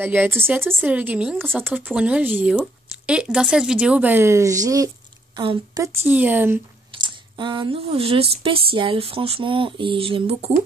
Salut à tous et à toutes, c'est le gaming, on se retrouve pour une nouvelle vidéo. Et dans cette vidéo, bah, j'ai un petit, euh, un nouveau jeu spécial, franchement, et je l'aime beaucoup.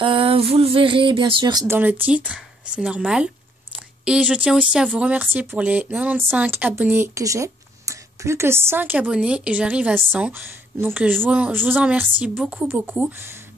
Euh, vous le verrez bien sûr dans le titre, c'est normal. Et je tiens aussi à vous remercier pour les 95 abonnés que j'ai. Plus que 5 abonnés et j'arrive à 100. Donc je vous, je vous en remercie beaucoup, beaucoup.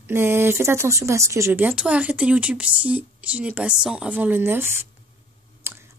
Mais faites attention parce que je vais bientôt arrêter YouTube si je n'ai pas 100 avant le 9.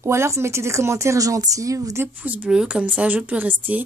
Ou alors vous mettez des commentaires gentils ou des pouces bleus, comme ça je peux rester.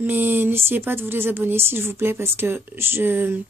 Mais n'essayez pas de vous désabonner s'il vous plaît parce que je...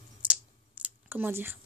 Comment dire?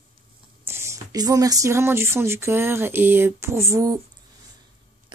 Je vous remercie vraiment du fond du cœur et pour vous,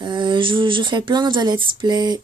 euh, je, fais plein de let's play.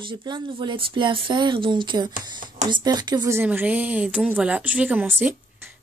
J'ai plein de nouveaux let's play à faire donc euh, j'espère que vous aimerez. Et donc voilà, je vais commencer.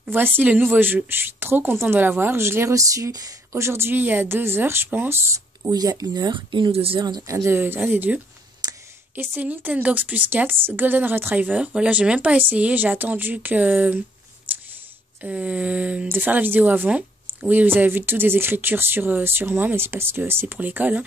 Voici le nouveau jeu. Je suis trop contente de l'avoir. Je l'ai reçu aujourd'hui il y a deux heures, je pense. Ou il y a une heure, une ou deux heures, un, des deux. Et c'est Nintendo Plus 4 Golden Retriever. Voilà, j'ai même pas essayé. J'ai attendu que euh, de faire la vidéo avant. Oui, vous avez vu toutes des écritures sur euh, sur moi, mais c'est parce que c'est pour l'école. Hein.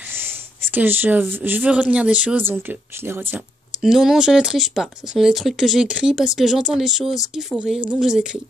Parce que je, je veux retenir des choses, donc euh, je les retiens. Non, non, je ne triche pas. Ce sont des trucs que j'écris parce que j'entends les choses qui font rire, donc je les écris.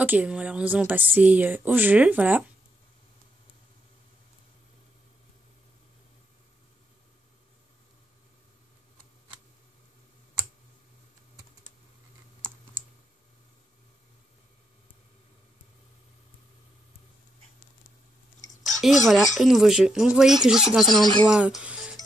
Ok, bon alors nous allons passer euh, au jeu, voilà. Et voilà, le nouveau jeu. Donc vous voyez que je suis dans un endroit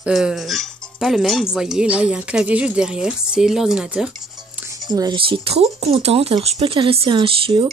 euh, pas le même. Vous voyez, là, il y a un clavier juste derrière. C'est l'ordinateur. Donc là, je suis trop contente. Alors, je peux caresser un chiot.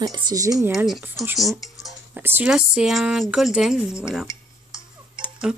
Ouais, c'est génial, franchement. Celui-là, c'est un golden, voilà. Hop.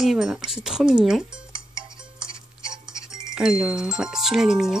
Et voilà, c'est trop mignon. Alors, celui-là, il est mignon.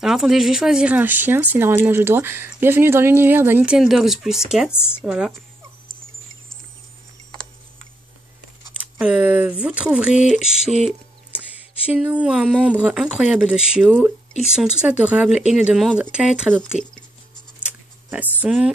Alors, attendez, je vais choisir un chien, si normalement je dois. Bienvenue dans l'univers d'un Nintendo plus Cats, voilà. Euh, vous trouverez chez chez nous, un membre incroyable de Chiot. Ils sont tous adorables et ne demandent qu'à être adoptés. Passons.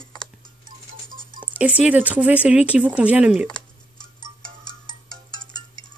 Essayez de trouver celui qui vous convient le mieux.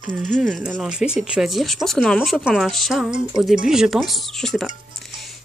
Mhm, alors je vais essayer de choisir. Je pense que normalement je peux prendre un chat. Hein. Au début, je pense. Je sais pas.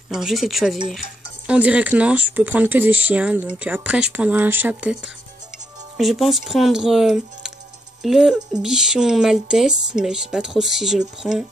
Alors je vais essayer de choisir. On dirait que non, je peux prendre que des chiens. Donc après, je prendrai un chat peut-être. Je pense prendre euh, le bichon maltese, mais je sais pas trop si je le prends.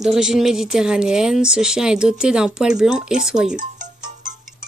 D'origine méditerranéenne, ce chien est doté d'un poil blanc et soyeux.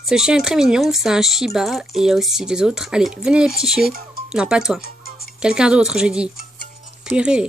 Ce chien est très mignon, c'est un Shiba, et il y a aussi des autres. Allez, venez les petits chiots. Non, pas toi. Quelqu'un d'autre, j'ai dit. Purée.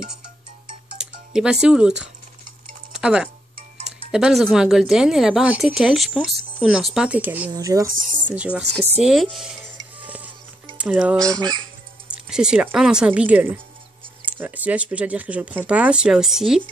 Il est passé où l'autre? Ah voilà. Là-bas, nous avons un golden, et là-bas un teckel, je pense. Ou non, c'est pas un teckel. je, vais je vais voir ce que c'est. Alors... C'est celui-là. Ah non, c'est un beagle. celui-là, je peux déjà dire que je le prends pas. Celui-là aussi.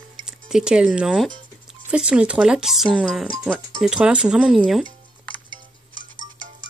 Teckel, non. En fait, ce sont les trois-là qui sont... Euh, les trois-là sont vraiment mignons.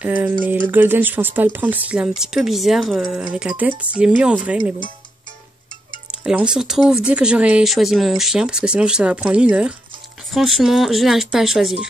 Euh, mais le golden, je pense pas le prendre parce qu'il est un petit peu bizarre euh, avec la tête. Il est mieux en vrai, mais bon. Alors, on se retrouve dès que j'aurai choisi mon chien, parce que sinon, ça va prendre une heure. Franchement, je n'arrive pas à choisir.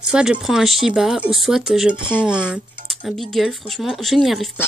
Soit je prends un Shiba, ou soit je prends un Beagle. Franchement, je n'y arrive pas.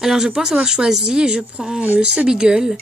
Alors je pense avoir choisi, je prends le Subigle,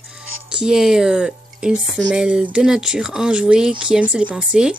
qui est euh, une femelle de nature enjouée qui aime se dépenser.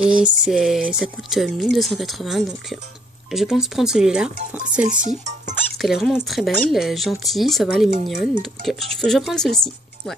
Et ça coûte 1280, donc je pense prendre celui-là, enfin celle-ci, parce qu'elle est vraiment très belle, gentille, ça va, elle est mignonne, donc je, vais prendre celle-ci, ouais.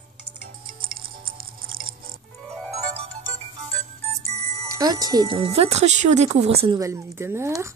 Ok, donc votre chiot découvre sa nouvelle demeure.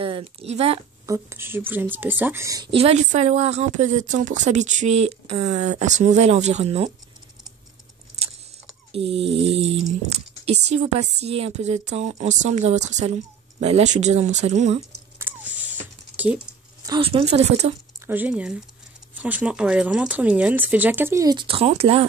Euh, il va hop, je bouge un petit peu ça. Il va lui falloir un peu de temps pour s'habituer euh, à son nouvel environnement. Et, si vous passiez un peu de temps ensemble dans votre salon? Bah Là, je suis déjà dans mon salon. Hein. Ok. Oh, je peux même faire des photos. Oh, génial. Franchement, oh, elle est vraiment trop mignonne. Ça fait déjà 4 minutes 30 là.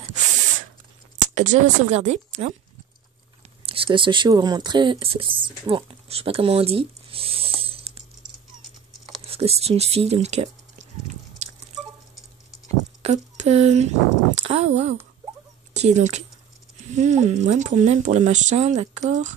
Déjà de sauvegarder. Hein Parce que ce chiot est vraiment très... Bon, je sais pas comment on dit c'est une fille, donc... Euh, hop. Euh, ah, waouh. Qui est donc... Hmm, pour même pour le machin, d'accord.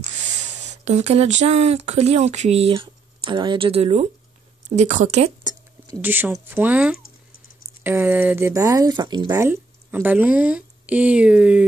Donc elle a déjà un collier en cuir. Alors, il y a déjà de l'eau, des croquettes, du shampoing, euh, des balles, enfin une balle, un ballon et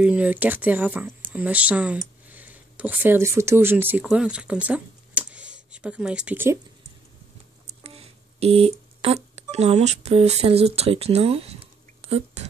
une cartera, enfin un machin pour faire des photos je ne sais quoi, un truc comme ça. Je sais pas comment expliquer. Et ah, normalement je peux faire les autres trucs, non? Hop.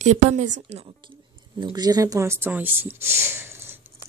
Il n'y a pas maison. Non, ok. Donc j'ai rien pour l'instant ici.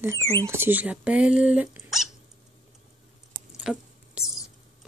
D'accord, si je l'appelle. Hop.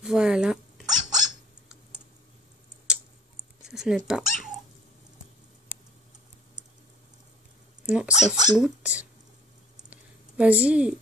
Voilà. Ça se met pas. Non, ça floute. Vas-y.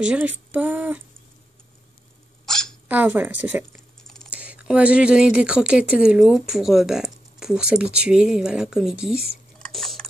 J'y arrive pas. Ah, voilà, c'est fait. On va lui donner des croquettes et de l'eau pour, euh, bah, pour s'habituer, voilà, comme ils disent.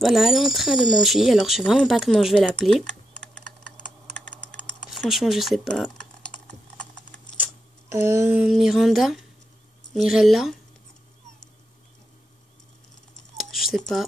Voilà, elle est en train de manger. Alors, je sais vraiment pas comment je vais l'appeler. Franchement, je sais pas. Euh, Miranda? Mirella? Je sais pas.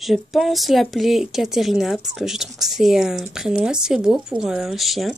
Je pense l'appeler Katerina parce que je trouve que c'est un prénom assez beau pour un chien.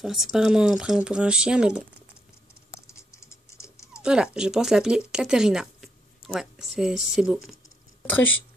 Enfin, c'est pas vraiment un prénom pour un chien, mais bon. Voilà, je pense l'appeler Katerina. Ouais, c'est beau.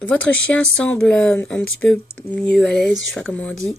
Votre, chien semble euh, un petit peu mieux à l'aise, je sais pas comment on dit.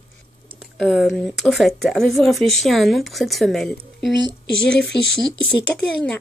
Euh, au fait, avez-vous réfléchi à un nom pour cette femelle? Oui, j'ai réfléchi et c'est Katerina.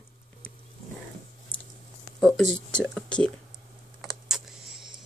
Oh zut, ok.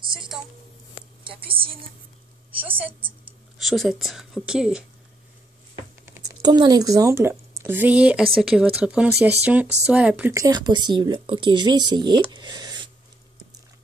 Sultan, Capucine, Chaussette. Chaussette, ok. Comme dans l'exemple, veillez à ce que votre prononciation soit la plus claire possible. Ok, je vais essayer.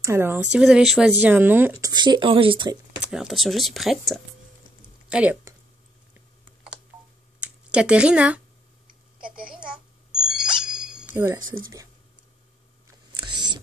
Alors, si vous avez choisi un nom, touchez enregistrer. Alors attention, je suis prête. Allez hop. Katerina. Katerina. Et voilà, ça se dit bien.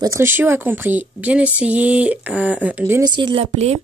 Votre chiot a compris. Bien essayer, euh, bien essayer de l'appeler.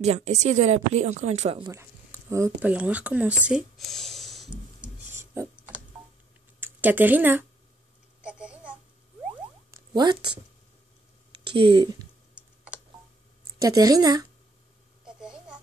Bien, essayez de l'appeler encore une fois. Voilà. Hop, alors on va recommencer. Katerina. Katerina. What? Qui Katerina. Katerina.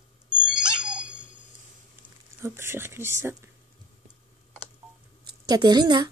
Hop, je vais reculer ça. Katerina.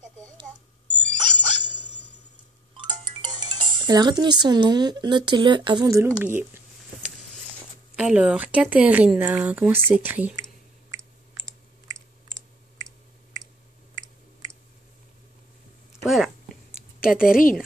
Katerina. Elle a retenu son nom, notez-le avant de l'oublier. Alors, Katerina, comment ça s'écrit Voilà. Katerina.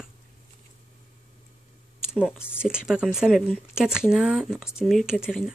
Bon, s'écrit pas comme ça, mais bon. Katrina. Non, c'était mieux Katerina.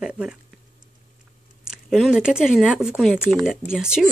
Ouais, voilà. Le nom de Katerina vous convient-il? Bien sûr.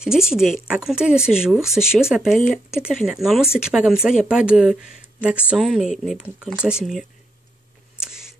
C'est décidé. À compter de ce jour, ce chiot s'appelle Katerina. Normalement, ça s'écrit pas comme ça. Il n'y a pas d'accent, mais, mais bon, comme ça, c'est mieux.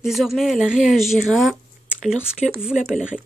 Désormais, elle réagira lorsque vous l'appellerez.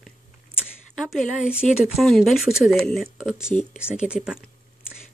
Appelez-la et essayez de prendre une belle photo d'elle. Ok, ne vous inquiétez pas.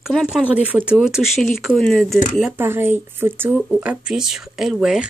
Comment prendre des photos Touchez l'icône de l'appareil photo ou appuyez sur Elware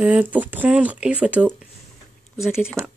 euh, pour prendre une photo? Vous inquiétez pas.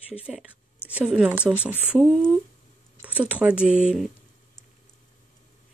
Je vais le faire. Sauf, non, ça on s'en fout. Photo 3D.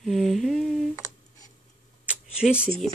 Mhm. Je vais essayer.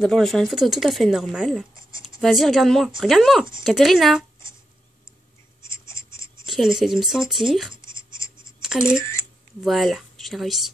D'abord, je vais faire une photo tout à fait normale. Vas-y, regarde-moi. Regarde-moi Katerina elle essaie de me sentir? Allez, voilà, j'ai réussi.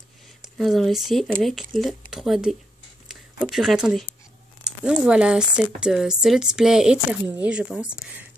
Nous allons essayer avec le 3D. Oh purée, attendez. Donc voilà, cette, euh, ce let's play est terminé, je pense.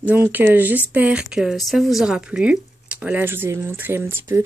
Donc euh, j'espère que ça vous aura plu. Voilà, je vous ai montré un petit peu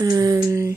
euh,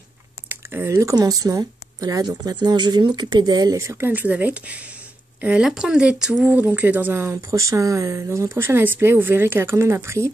le commencement. Voilà, donc maintenant je vais m'occuper d'elle et faire plein de choses avec. la prendre des tours, donc dans un prochain dans un let's play, vous verrez qu'elle a quand même appris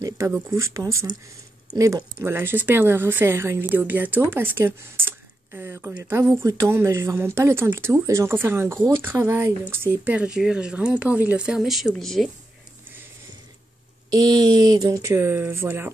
mais pas beaucoup, je pense. Hein. Mais bon, voilà, j'espère refaire une vidéo bientôt parce que euh, comme j'ai pas beaucoup de temps, mais j'ai vraiment pas le temps du tout. J'ai encore faire un gros travail, donc c'est hyper dur. J'ai vraiment pas envie de le faire, mais je suis obligée. Et donc euh, voilà.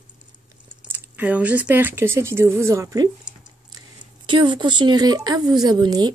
Alors j'espère que cette vidéo vous aura plu, que vous continuerez à vous abonner,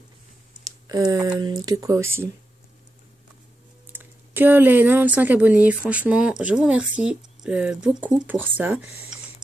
euh, que quoi aussi, que les 95 abonnés, franchement, je vous remercie. Beaucoup pour ça.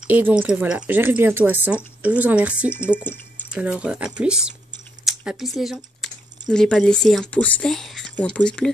Et donc euh, voilà, j'arrive bientôt à 100. Je vous en remercie beaucoup. Alors euh, à plus. À plus les gens. N'oubliez pas de laisser un pouce vert ou un pouce bleu.